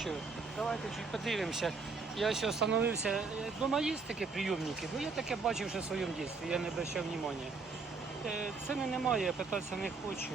що, давайте чуть подивимося. Я ще остановився. Дома є такі прийомники, бо я таке бачив ще в своєму дитинстві, я не обращав уваги. Е, Ціни немає, я питатися не хочу.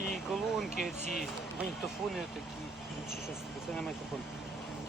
І колонки, ці магнітофони такі, ну, чи щось, це не магнітофон,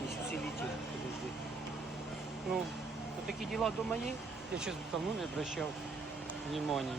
якісь усилитель, подожди. Ну, такі діла вдома є, я щось давно не обращав внимання.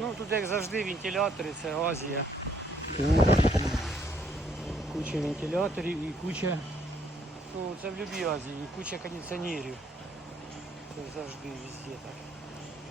Ну, тут, як завжди, вентилятори, це Азія. Куча вентиляторів і куча, ну це в любій Азії, і куча кондиціонерів. Це завжди везде так.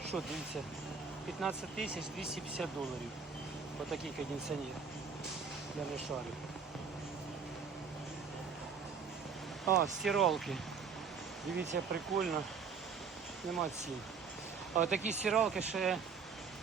Що дивіться? 15 тисяч 250 доларів. Отакий кондиціонер. Я не шарю. А, стиралки. Дивіться, прикольно. Нема цін. А такі стиралки ще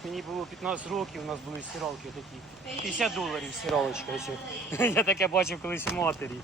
мені було 15 років, у нас були стиралки такі. 50 доларів стиралочка. ось. Я таке бачив колись у матері.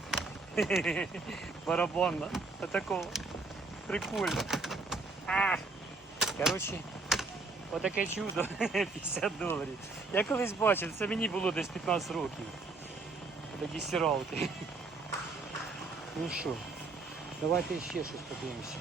Барабанна. Отакого. Прикольно. Коротше, отаке чудо. 50 доларів. Я колись бачив, це мені було десь 15 років. Такі стиралки. Ну що, давайте ще щось подивимося.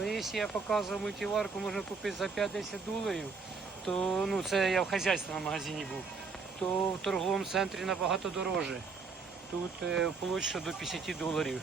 Ну, якщо я показував мультиварку, можна купити за 5-10 доларів, то ну, це я в хазяйственному магазині був, то в торговому центрі набагато дороже. Тут е, вплоть до 50 доларів.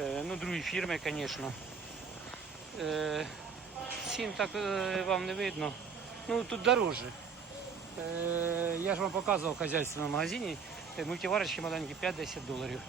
Е, ну, другі фірми, звісно. Е, цін так е, вам не видно. Ну, тут дороже. Е, я ж вам показував в хазяйственному магазині. е, Мультиварочки маленькі 5-10 доларів.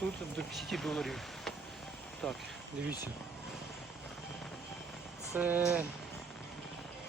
Тут до 50 доларів. Так, дивіться. Це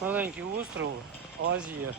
маленький остров, Азія,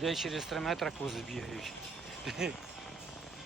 де через 3 метри кози бігають.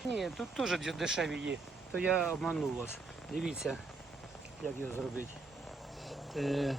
Ні, тут теж дешеві є. То я обманув вас. Дивіться, як його зробити. Е,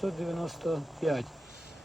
695.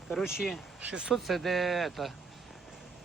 Коротше, 600 це де це,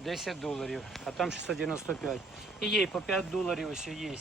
10 доларів, а там 695. І є по 5 доларів ось є.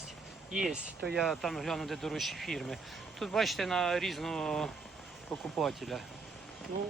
Є, то я там гляну, де дорожчі фірми. Тут бачите на різного покупателя. Ну,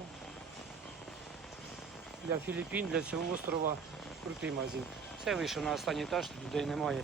для Філіппін, для цього острова крутий магазин. Це вийшов на останній етаж, тут людей немає.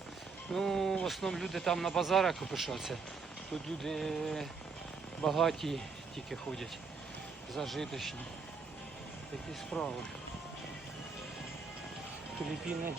Ну, в основному люди там на базарах копишаться. Тут люди багаті тільки ходять, зажиточні. Такі справи. Філіппіни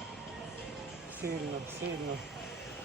сильно, сильно,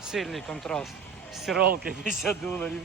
сильний контраст. Стиралки 50 доларів.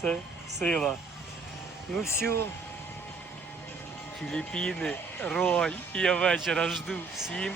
Це сила. Ну все. Філіппіни, роль. Я вечора жду всім.